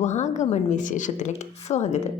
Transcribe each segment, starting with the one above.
വാഗമൺ വിശേഷത്തിലേക്ക് സ്വാഗതം.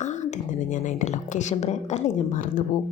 ആദ്യം തന്നെ ഞാൻ അതിന്റെ ലൊക്കേഷൻ പറയാം. അല്ലെങ്കിൽ ഞാൻ മറന്നുപോകും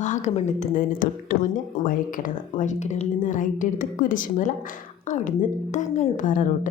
വാഗമൺ എത്തുന്നതിന് തൊട്ട് മുന്നേ വഴിക്കടവ്. വഴിക്കടവിൽ നിന്ന് റൈറ്റ് എടുത്ത് കുരിശുമല അവിടുന്ന് തങ്ങൾപ്പാറ റൂട്ട്.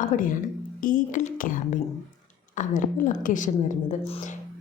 അവിടെയാണ് ഈഗിൾ ക്യാമ്പിംഗ് അവരുടെ ലൊക്കേഷൻ വരുന്നത്.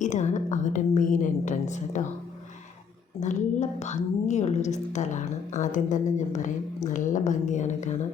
ഇതാണ് അവരുടെ മെയിൻ എൻട്രൻസ് കേട്ടോ നല്ല ഭംഗിയുള്ളൊരു സ്ഥലമാണ്. ആദ്യം തന്നെ ഞാൻ പറയും നല്ല ഭംഗിയാണ് കാണാൻ.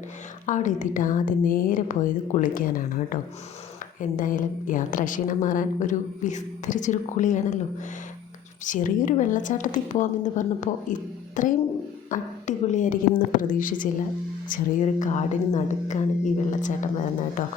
അവിടെ എത്തിയിട്ട് ആദ്യം നേരെ പോയത് കുളിക്കാനാണ് കേട്ടോ. എന്തായാലും യാത്രാക്ഷീണം മാറാൻ ഒരു വിസ്തരിച്ചൊരു കുളിയാണല്ലോ. ചെറിയൊരു വെള്ളച്ചാട്ടത്തിൽ പോകാമെന്ന് പറഞ്ഞപ്പോൾ ഇത്രയും അടിപൊളിയായിരിക്കും എന്ന് പ്രതീക്ഷിച്ചില്ല. ചെറിയൊരു കാടിന് നടുക്കാണ് ഈ വെള്ളച്ചാട്ടം വരുന്നത് കേട്ടോ.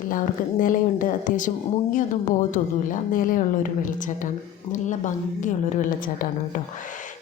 എല്ലാവർക്കും നിലയുണ്ട്. അത്യാവശ്യം മുങ്ങിയൊന്നും പോകത്തൊന്നുമില്ല നിലയുള്ള ഒരു വെള്ളച്ചാട്ടമാണ്. നല്ല ഭംഗിയുള്ളൊരു വെള്ളച്ചാട്ടമാണ് കേട്ടോ.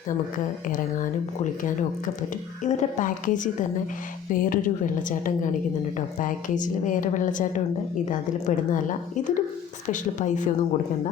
നമുക്ക് ഇറങ്ങാനും കുളിക്കാനും ഒക്കെ പറ്റും. ഇവരുടെ പാക്കേജിൽ തന്നെ വേറൊരു വെള്ളച്ചാട്ടം കാണിക്കുന്നുണ്ട് കേട്ടോ. പാക്കേജിൽ വേറെ വെള്ളച്ചാട്ടമുണ്ട്. ഇത് അതിൽ പെടുന്നതല്ല. ഇതൊരു സ്പെഷ്യൽ പൈസയൊന്നും കൊടുക്കണ്ട.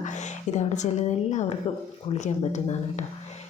ഇതവിടെ ചെല്ലുന്ന എല്ലാവർക്കും കുളിക്കാൻ പറ്റുന്നതാണ് കേട്ടോ.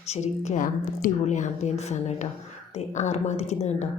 ശരിക്കും അടിപൊളി ആംബിയൻസ് ആണ് കേട്ടോ. ദേ ആർമാദിക്കുന്നത് കണ്ടോ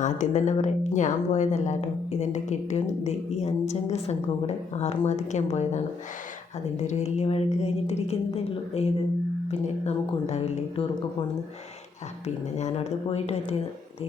ആദ്യം തന്നെ പറയാം ഞാൻ പോയതല്ല കേട്ടോ. ഇതെന്റെ കെട്ടിയോ ദേ ഈ അഞ്ചംഗ സംഘവും കൂടെ ആർമാദിക്കാൻ പോയതാണ്. അതിന്റെ ഒരു വലിയ വഴക്ക് കഴിഞ്ഞിട്ടിരിക്കുന്നതേ ഉള്ളൂ. ഏത്? പിന്നെ നമുക്കുണ്ടാവില്ലേ? ടൂറൊക്കെ പോകണമെന്ന് ആ പിന്നെ ഞാൻ അവിടുന്ന് പോയിട്ട് പറ്റിയത് ദേ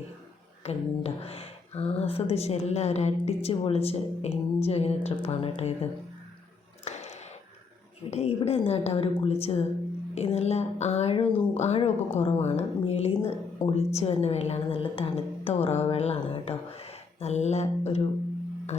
കണ്ടോ? ആസ്വദിച്ച് എല്ലാവരും അടിച്ച് പൊളിച്ച് എൻജോയ് ചെയ്യുന്ന ട്രിപ്പാണ് കേട്ടോ ഇത്. ഇവിടെ ഇവിടെ നിന്നാണ് കേട്ടോ അവർ കുളിച്ചത്? നല്ല ആഴം ആഴമൊക്കെ കുറവാണ്. മേളിൽ നിന്ന് ഒലിച്ച് വരുന്ന വെള്ളമാണ് നല്ല തണുത്ത ഉറവ വെള്ളമാണ് കേട്ടോ. നല്ല ഒരു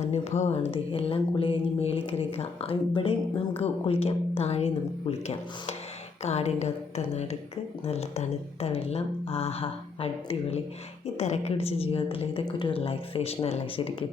അനുഭവമാണിത് എല്ലാം കുളി കഴിഞ്ഞ് മേളിൽ കയറിയേക്കുക. ഇവിടെയും നമുക്ക് കുളിക്കാം. താഴെയും നമുക്ക് കുളിക്കാം. കാടിന്റെ ഒത്ത നടുക്ക് നല്ല തണുത്ത വെള്ളം ആഹാ അടിപൊളി. ഈ തിരക്ക് പിടിച്ച ജീവിതത്തിൽ ഇതൊക്കെ ഒരു റിലാക്സേഷൻ അല്ലേ ശരിക്കും?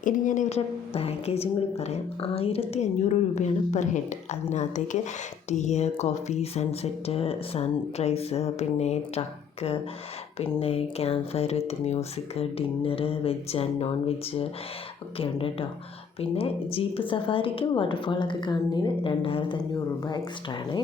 ഇനി ഞാൻ ഇവരുടെ പാക്കേജും കൂടി പറയാം. ആയിരത്തി അഞ്ഞൂറ് രൂപയാണ് പെർ ഹെഡ് അതിനകത്തേക്ക് ടീ കോഫി സൺസെറ്റ് സൺറൈസ് പിന്നെ ട്രക്ക് പിന്നെ camp fire with music dinner veg and non veg ഒക്കെ ഉണ്ട് കേട്ടോ. പിന്നെ ജീപ്പ് സഫാരിക്കും വാട്ടർഫാളൊക്കെ കാണുന്നതിന് രണ്ടായിരത്തി അഞ്ഞൂറ് രൂപ എക്സ്ട്രാ ആണേ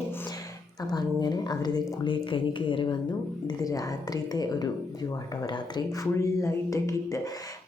അപ്പം അങ്ങനെ അവരിത് കുളിയൊക്കെ കഴിഞ്ഞ് കയറി വന്നു. ഇത് രാത്രിയത്തെ ഒരു വ്യൂ ആട്ടോ. രാത്രി ഫുൾ ലൈറ്റൊക്കെ ഇട്ട്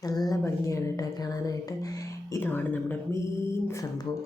നല്ല ഭംഗിയാണ് കേട്ടോ കാണാനായിട്ട്. ഇതാണ് നമ്മുടെ മെയിൻ സംഭവം.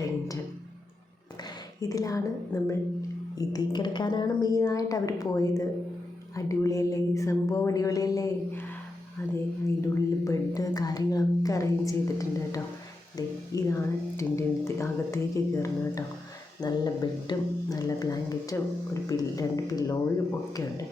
ടെന്റ് ഇതിലാണ് നമ്മൾ ഇതിൽ കിടക്കാനാണ് മെയിനായിട്ട് അവർ പോയത്. അടിപൊളിയല്ലേ? സംഭവം അടിപൊളിയല്ലേ? അതെ അതിന്റെ ഉള്ളിൽ ബെഡ് കാര്യങ്ങളൊക്കെ അറേഞ്ച് ചെയ്തിട്ടുണ്ട് കേട്ടോ. ദേ ഇതാണ് ടിന്റെ അകത്തേക്ക് കയറുന്നത് കേട്ടോ. നല്ല ബെഡും നല്ല ബ്ലാങ്കറ്റും ഒരു പിൽ രണ്ട് പില്ലോയും ഒക്കെ ഉണ്ട്.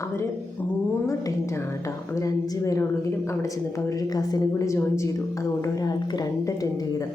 അവർ മൂന്ന് ടെന്റാണ് കേട്ടോ. അവർ അഞ്ച് പേരുള്ളെങ്കിലും അവിടെ ചെന്നപ്പോൾ അവരൊരു കസിനും കൂടി ജോയിൻ ചെയ്തു. അതുകൊണ്ട് ഒരാൾക്ക് രണ്ട് ടെന്റ് വീതം.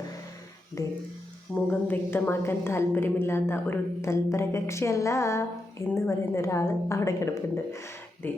ദേ മുഖം വ്യക്തമാക്കാൻ താല്പര്യമില്ലാത്ത ഒരു തൽപരകക്ഷിയല്ല എന്ന് പറയുന്ന ഒരാൾ അവിടെ കിടപ്പുണ്ട്. ദേ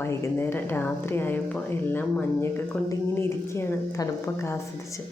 വൈകുന്നേരം രാത്രിയായപ്പോൾ എല്ലാം മഞ്ഞൊക്കെ കൊണ്ട് ഇങ്ങനെ ഇരിക്കുകയാണ്. തണുപ്പൊക്കെ ആസ്വദിച്ച്.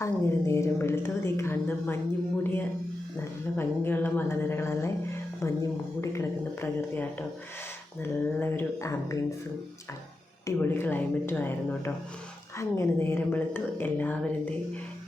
അങ്ങനെ നേരം വെളുത്തവതി കാണുന്ന മഞ്ഞ് മൂടിയ നല്ല ഭംഗിയുള്ള മലനിരകളല്ലേ? മഞ്ഞ് മൂടി കിടക്കുന്ന പ്രകൃതിയാട്ടോ. നല്ല ഒരു ആംബിയൻസും അടിപൊളി ക്ലൈമറ്റും ആയിരുന്നു കേട്ടോ. അങ്ങനെ നേരം വെളുത്തു എല്ലാവരും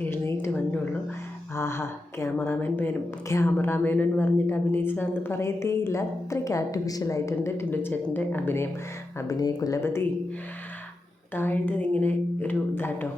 എഴുന്നേറ്റ് വന്നുള്ളൂ. ആഹാ ക്യാമറാമാൻ പേരും ക്യാമറാമാൻ എന്ന് പറഞ്ഞിട്ട് അഭിനയിച്ചതാണെന്ന് പറയത്തേയില്ല അത്രയ്ക്ക് ആർട്ടിഫിഷ്യലായിട്ടുണ്ട് ടിൻഡു ചേട്ടന്റെ അഭിനയം. അഭിനയ കുലപതി. താഴ്ന്നത് ഇങ്ങനെ ഒരു ഇതാട്ടോ.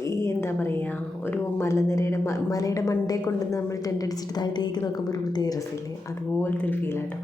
ഈ എന്താ പറയുക ഒരു മലനിരയുടെ മലയുടെ മണ്ടേ കൊണ്ട് നമ്മൾ ടെന്റ് അടിച്ചിട്ട് താഴത്തേക്ക് നോക്കുമ്പോൾ ഒരു പ്രത്യേക രസമില്ലേ? അതുപോലത്തെ ഒരു ഫീലാട്ടോ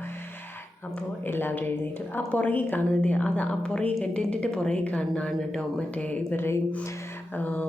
അപ്പോൾ എല്ലാവരും എഴുന്നേറ്റ് ആ പുറകിൽ കാണുന്നത് അത് ആ പുറകിൽ ടെന്റിന്റെ പുറകിൽ കാണുന്നതാണ് കേട്ടോ. മറ്റേ ഇവരുടെയും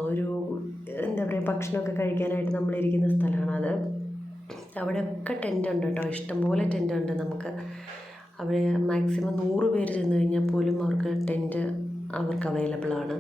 ഒരു എന്താ പറയുക ഭക്ഷണമൊക്കെ കഴിക്കാനായിട്ട് നമ്മളിരിക്കുന്ന സ്ഥലമാണ് അത്. അവിടെയൊക്കെ ടെന്റ് ഉണ്ട് കേട്ടോ. ഇഷ്ടംപോലെ ടെന്റ് ഉണ്ട് നമുക്ക്. അവിടെ മാക്സിമം നൂറ് പേര് ചെന്ന് കഴിഞ്ഞാൽ പോലും അവർക്ക് ടെന്റ് അവർക്ക് അവൈലബിൾ ആണ്.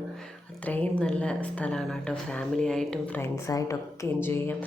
അത്രയും നല്ല സ്ഥലമാണ് കേട്ടോ ഫാമിലി ആയിട്ടും ഫ്രണ്ട്സായിട്ടും ഒക്കെ എൻജോയ് ചെയ്യാം.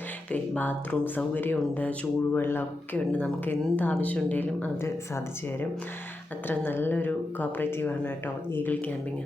ബാത്റൂം സൗകര്യമുണ്ട് ചൂടുവെള്ളം ഒക്കെ ഉണ്ട് നമുക്ക് എന്ത് ആവശ്യം ഉണ്ടെങ്കിലും അത് സാധിച്ചു തരും. അത്ര നല്ലൊരു കോപ്പറേറ്റീവാണ് കേട്ടോ ഈഗിൾ ക്യാമ്പിങ്.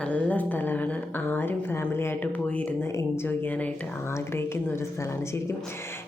നല്ല സ്ഥലമാണ്. ആരും ഫാമിലി ആയിട്ട് പോയി ഇരുന്ന് എൻജോയ് ചെയ്യാനായിട്ട് ആഗ്രഹിക്കുന്ന ഒരു സ്ഥലമാണ്. ശരിക്കും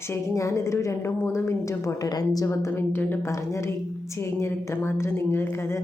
ശരിക്കും ഞാനിതൊരു രണ്ടോ മൂന്നോ മിനിറ്റോ പോട്ടെ ഒരു അഞ്ചോ പത്തോ മിനിറ്റ് കൊണ്ട് പറഞ്ഞറിയിച്ച് കഴിഞ്ഞാൽ ഇത്രമാത്രം നിങ്ങൾക്കത്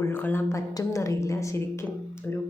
ഉൾക്കൊള്ളാൻ പറ്റും എന്നറിയില്ല ശരിക്കും ഒരു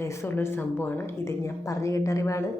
രസമുള്ളൊരു സംഭവമാണ്. ഇത് ഞാൻ പറഞ്ഞു കേട്ട അറിവാണ്.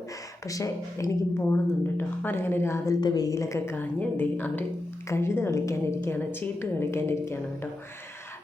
പക്ഷേ എനിക്ക് പോകണമെന്നുണ്ട് കേട്ടോ. അവരങ്ങനെ രാവിലത്തെ വെയിലൊക്കെ കാഞ്ഞ് ദേ അവർ കഴുത കളിക്കാനിരിക്കുകയാണ് ചീട്ട് കളിക്കാനിരിക്കുകയാണ് കേട്ടോ.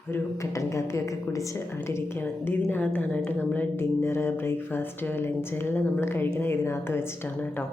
ഒരു കട്ടൻ കാപ്പിയൊക്കെ കുടിച്ച് അവരിയ്ക്കുകയാണ് ഇത് ഇതിനകത്താണ് കേട്ടോ നമ്മൾ ഡിന്നറ് ബ്രേക്ക്ഫാസ്റ്റ് ലഞ്ച് എല്ലാം നമ്മൾ കഴിക്കണ ഇതിനകത്ത് വെച്ചിട്ടാണ് കേട്ടോ.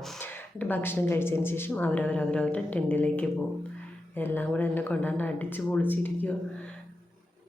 എന്നിട്ട് ഭക്ഷണം കഴിച്ചതിന് ശേഷം അവരവരവരവരുടെ ടെന്റിലേക്ക് പോകും എല്ലാം കൂടെ എന്നെ കൊണ്ടാണ്ട് അടിച്ച് പൊളിച്ചിരിക്കുക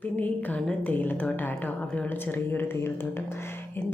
പിന്നെ ഈ കാണുന്ന തേയിലത്തോട്ടം കേട്ടോ. അവിടെയുള്ള ചെറിയൊരു തേയിലത്തോട്ടം.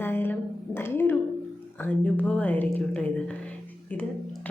എന്തായാലും നല്ലൊരു അനുഭവമായിരിക്കും കേട്ടോ ഇത്. ഇത്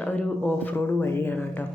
ഒരു ഓഫ് റോഡ് വഴിയാണ് കേട്ടോ.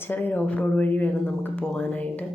ചെറിയൊരു ഓഫ് റോഡ് വഴി വേണം നമുക്ക് പോകാനായിട്ട്.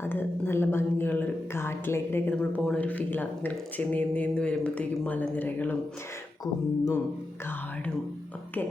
അത് നല്ല ഭംഗിയുള്ളൊരു കാട്ടിലേക്കിടയൊക്കെ നമ്മൾ പോകണ ഒരു ഫീലാണ് ഇങ്ങനെ ചെന്നി ചെന്ന് വരുമ്പോഴത്തേക്കും മലനിരകളും കുന്നും കാടും ഒക്കെ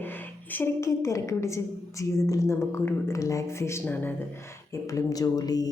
ശരിക്കും തിരക്ക് പിടിച്ച ജീവിതത്തിൽ നമുക്കൊരു റിലാക്സേഷനാണ് അത്. എപ്പോഴും ജോലി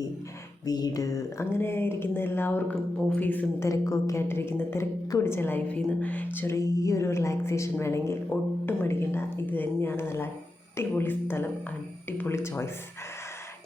വീട് അങ്ങനെ ഇരിക്കുന്ന എല്ലാവർക്കും ഓഫീസും തിരക്കും ഒക്കെ ആയിട്ടിരിക്കുന്ന തിരക്ക് പിടിച്ച ലൈഫിൽ നിന്ന് ചെറിയൊരു റിലാക്സേഷൻ വേണമെങ്കിൽ ഒട്ടും പഠിക്കേണ്ട ഇത് തന്നെയാണ് നല്ല അടിപൊളി സ്ഥലം അടിപൊളി ചോയ്സ്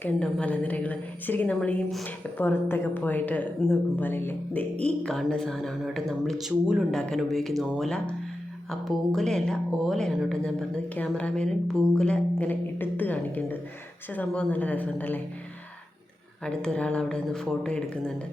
കണ്ടോ മലനിരകൾ ശരിക്കും നമ്മൾ ഈ പുറത്തൊക്കെ പോയിട്ട് നോക്കുമ്പോഴല്ലേ ദേ ഈ കാണുന്ന സാധനമാണ് കേട്ടോ നമ്മൾ ചൂലുണ്ടാക്കാൻ ഉപയോഗിക്കുന്ന ഓല. ആ പൂങ്കുലയല്ല ഓലയാണ് കേട്ടോ ഞാൻ പറഞ്ഞത്. ക്യാമറാമാനൻ പൂങ്കുല ഇങ്ങനെ എടുത്ത് കാണിക്കുന്നുണ്ട്. പക്ഷെ സംഭവം നല്ല രസമുണ്ടല്ലേ? അടുത്തൊരാൾ അവിടെ നിന്ന് ഫോട്ടോ എടുക്കുന്നുണ്ട്.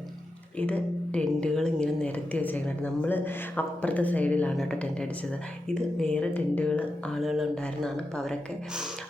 ഇത് ടെന്റുകൾ ഇങ്ങനെ നിരത്തി വെച്ചേക്കണം നമ്മൾ അപ്പുറത്തെ സൈഡിലാണ് കേട്ടോ ടെന്റ് അടിച്ചത്. ഇത് വേറെ ടെന്റുകൾ ആളുകൾ ഉണ്ടായിരുന്നതാണ്. അപ്പോൾ അവരൊക്കെ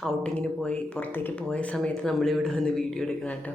ഔട്ടിങ്ങിന് പോയി പുറത്തേക്ക് പോയ സമയത്ത് നമ്മളിവിടെ വന്ന് വീഡിയോ എടുക്കണം കേട്ടോ.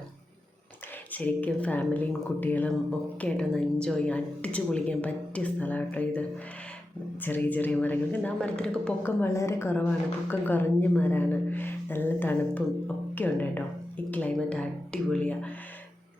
ശരിക്കും ഫാമിലിയും കുട്ടികളും ഒക്കെ ആയിട്ടൊന്ന് എൻജോയ് ചെയ്യാൻ അടിച്ചു പൊളിക്കാൻ പറ്റിയ സ്ഥലമാണ് കേട്ടോ ഇത്. ചെറിയ ചെറിയ മരങ്ങൾക്ക്. ആ മരത്തിനൊക്കെ പൊക്കം വളരെ കുറവാണ്. പൊക്കം കുറഞ്ഞ മരമാണ്. നല്ല തണുപ്പും ഒക്കെ ഉണ്ട് കേട്ടോ. ഈ ക്ലൈമറ്റ് അടിപൊളിയാണ്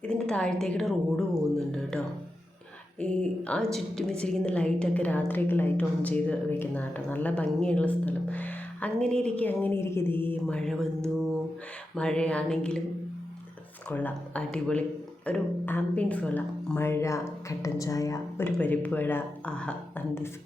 ഇതിന്റെ താഴത്തേക്കൂടെ റോഡ് പോകുന്നുണ്ട് കേട്ടോ. ഈ ആ ചുറ്റും വെച്ചിരിക്കുന്ന ലൈറ്റൊക്കെ രാത്രിയൊക്കെ ലൈറ്റ് ഓൺ ചെയ്ത് വെക്കുന്ന കേട്ടോ. നല്ല ഭംഗിയുള്ള സ്ഥലം. അങ്ങനെ ഇരിക്കെ അങ്ങനെ ഇരിക്കെ ദേ മഴ വന്നു. മഴയാണെങ്കിലും കൊള്ളാം. അടിപൊളി. ഒരു ആംബിയൻസ് കൊള്ളാം. മഴ കട്ടൻ ചായ ഒരു പരിപ്പ് വട ആഹാ അന്തസ്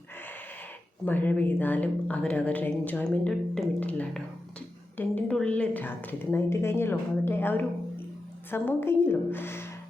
മഴ പെയ്താലും അവരവരുടെ എൻജോയ്മെന്റ് ഒട്ടും വിട്ടില്ല കേട്ടോ ടെന്റിന്റെ ഉള്ളിൽ രാത്രി നൈറ്റ് കഴിഞ്ഞല്ലോ. അവരുടെ ആ ഒരു സംഭവം കഴിഞ്ഞല്ലോ.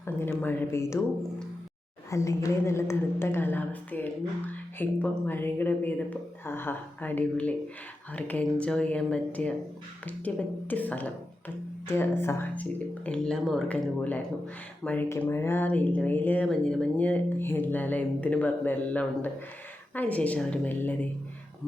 അങ്ങനെ മഴ പെയ്തു. അല്ലെങ്കിൽ നല്ല തണുത്ത കാലാവസ്ഥയായിരുന്നു. ഇപ്പോൾ മഴയും കൂടെ പെയ്തപ്പോൾ ആഹാ അടിപൊളി. അവർക്ക് എൻജോയ് ചെയ്യാൻ പറ്റിയ പറ്റിയ പറ്റിയ സ്ഥലം പറ്റിയ സാഹചര്യം എല്ലാം അവർക്ക് അനുകൂലമായിരുന്നു മഴയ്ക്ക് മഴ വെയിലിന് വെയിൽ മഞ്ഞിന് മഞ്ഞ് എല്ലാം എന്തിനു പറഞ്ഞ എല്ലാം ഉണ്ട്. അതിനുശേഷം അവർ മെല്ലെ ദേ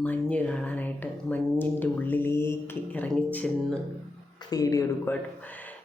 മഞ്ഞ് കാണാനായിട്ട് മഞ്ഞിന്റെ ഉള്ളിലേക്ക് ഇറങ്ങിച്ചെന്ന് വീഡിയോ എടുക്കും കേട്ടോ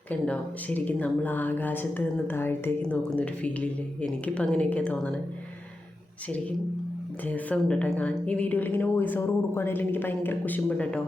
കണ്ടോ? ശരിക്കും നമ്മൾ ആകാശത്ത് നിന്ന് താഴത്തേക്ക് നോക്കുന്ന ഒരു ഫീലില്ലേ എനിക്കിപ്പോൾ അങ്ങനെയൊക്കെയാണ് തോന്നണേ. ശരിക്കും രസമുണ്ട് കേട്ടോ കാണാൻ. ഈ വീഡിയോയിൽ ഇങ്ങനെ വോയിസ് ഓവർ കൊടുക്കുകയാണെങ്കിൽ എനിക്ക് ഭയങ്കര കുശുമ്പുണ്ട് കേട്ടോ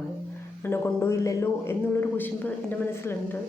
എന്നെ കൊണ്ടുപോയില്ലല്ലോ എന്നുള്ളൊരു കുശുമ്പ് എന്റെ മനസ്സിലുണ്ട്.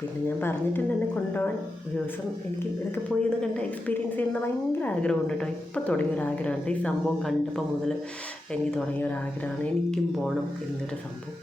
പിന്നെ ഞാൻ പറഞ്ഞിട്ടുണ്ട് എന്നെ കൊണ്ടുപോകാൻ. ഒരു ദിവസം എനിക്ക് ഇതൊക്കെ പോയി ഒന്ന് കണ്ട് എക്സ്പീരിയൻസ് ചെയ്യുന്ന ഭയങ്കര ആഗ്രഹമുണ്ട് കേട്ടോ. ഇപ്പോൾ തുടങ്ങിയ ഒരു ആഗ്രഹമുണ്ട്. ഈ സംഭവം കണ്ടപ്പോൾ മുതൽ എനിക്ക് തുടങ്ങിയ ഒരു ആഗ്രഹമാണ്. എനിക്കും പോകണം എന്നൊരു സംഭവം.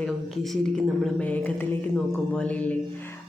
നോക്കി. ശരിക്കും നമ്മൾ മേഘത്തിലേക്ക് നോക്കും പോലെ ഇല്ലേ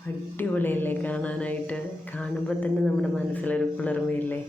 അടിപൊളിയല്ലേ കാണാനായിട്ട്? കാണുമ്പോൾ തന്നെ നമ്മുടെ മനസ്സിലൊരു കുളിർമയില്ലേ?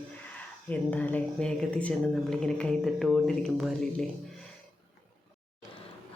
എന്താല്ലേ മേഘത്തിൽ ചെന്ന് നമ്മളിങ്ങനെ കൈ തൊട്ടുകൊണ്ടിരിക്കും പോലെ ഇല്ലേ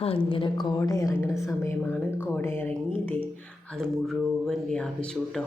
അങ്ങനെ കോട ഇറങ്ങുന്ന സമയമാണ് കോട ഇറങ്ങി ഇതേ അത് മുഴുവൻ വ്യാപിച്ചു കേട്ടോ.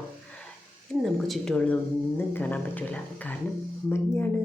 ഇനി നമുക്ക് ചുറ്റുമുള്ളതൊന്നും കാണാൻ പറ്റില്ല കാരണം മഞ്ഞാണ്.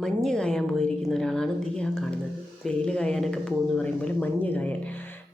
മഞ്ഞ് കായാൻ പോയിരിക്കുന്ന ഒരാളാണ് തീ ആ കാണുന്നത്. വെയിൽ കായാനൊക്കെ പോകുമെന്ന് പറയുമ്പോൾ മഞ്ഞ് കായാൻ.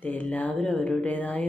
എല്ലാവരും അവരുടേതായ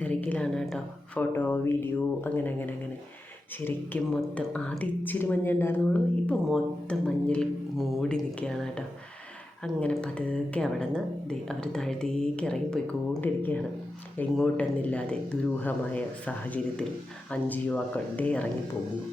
തിരക്കിലാണ് കേട്ടോ. ഫോട്ടോ വീഡിയോ അങ്ങനെ അങ്ങനെ അങ്ങനെ. ശരിക്കും മൊത്തം ആദ്യം ഇച്ചിരി മഞ്ഞ ഉണ്ടായിരുന്നുള്ളൂ. ഇപ്പോൾ മൊത്തം മഞ്ഞിൽ മൂടി നിൽക്കുകയാണ് കേട്ടോ. അങ്ങനെ പതുക്കെ അവിടെ നിന്ന് അവർ താഴത്തേക്ക് ഇറങ്ങി പോയിക്കൊണ്ടിരിക്കുകയാണ്. എങ്ങോട്ടെന്നില്ലാതെ ദുരൂഹമായ സാഹചര്യത്തിൽ അഞ്ച് യുവാക്കൾ ഡേ ഇറങ്ങിപ്പോകുന്നു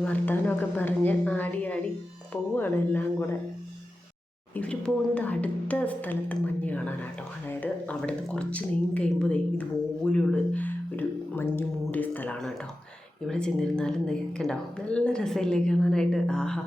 വർത്തമാനമൊക്കെ പറഞ്ഞ് ആടി ആടി പോവുകയാണ് എല്ലാം കൂടെ. ഇവർ പോകുന്നത് അടുത്ത സ്ഥലത്ത് മഞ്ഞ് കാണാനാട്ടോ. അതായത് അവിടെ നിന്ന് കുറച്ച് നീങ്ങി കഴിയുമ്പോൾ ദേ ഇതുപോലെയുള്ള ഒരു മഞ്ഞ് മൂടിയ സ്ഥലമാണ് കേട്ടോ ഇവിടെ ചെന്നിരുന്നാലും കണ്ടോ? നല്ല രസമില്ലേ കാണാനായിട്ട്. ആഹാ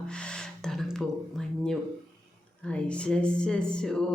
തണുപ്പും മഞ്ഞും. ഐശ്ശോ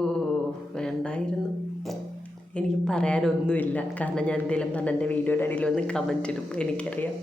വേണ്ടായിരുന്നു. എനിക്ക് പറയാനൊന്നുമില്ല. കാരണം ഞാൻ എന്തെങ്കിലും പറഞ്ഞ എന്റെ വീഡിയോയുടെ അടിയിൽ ഒന്ന് കമന്റ് ഇടും. എനിക്കറിയാം.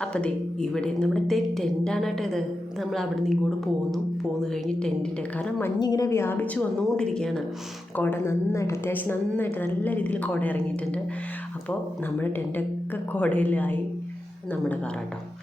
അപ്പം ദേ ഇവിടെ നമ്മുടെ തേ ടെന്റാണ് കേട്ടോ നമ്മൾ അവിടെ നിന്ന് ഇങ്ങോട്ട് പോകുന്നു പോന്നു കഴിഞ്ഞ് ടെന്റിന്റെ കാരണം മഞ്ഞിങ്ങനെ വ്യാപിച്ച് വന്നുകൊണ്ടിരിക്കുകയാണ്. കുട നന്നായിട്ട് അത്യാവശ്യം നന്നായിട്ട് നല്ല രീതിയിൽ കുട ഇറങ്ങിയിട്ടുണ്ട്. അപ്പോൾ നമ്മുടെ ടെന്റൊക്കെ കുടയിലായി. നമ്മുടെ കാറാട്ടോ.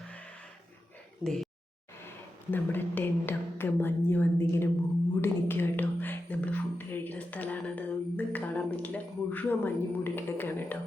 നമ്മുടെ ടെന്റൊക്കെ മഞ്ഞ് വന്നിങ്ങനെ മൂടി നിൽക്കുക കേട്ടോ. നമ്മൾ ഫുഡ് കഴിക്കുന്ന സ്ഥലമാണ്. അതൊന്നും കാണാൻ പറ്റില്ല. മുഴുവൻ മഞ്ഞ് മൂടി കിടക്കുകയാണ് കേട്ടോ.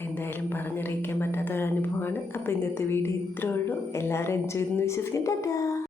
എന്തായാലും പറഞ്ഞറിയിക്കാൻ പറ്റാത്ത ഒരു അനുഭവമാണ്. അപ്പോൾ ഇന്നത്തെ വീഡിയോ ഇത്രേ ഉള്ളൂ. എല്ലാവരും എൻജോയ് ചെയ്തെന്ന് വിശ്വസിക്കാം ടാറ്റാ!